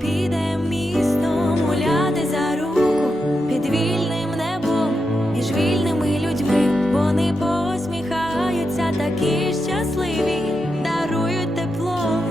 підем містом гуляти за руку під вільним небом між вільними людьми. Вони посміхаються, такі щасливі, дарують тепло,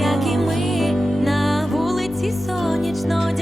як і ми на вулиці сонячно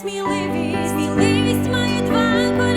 сміливість, сміливість має два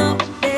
up.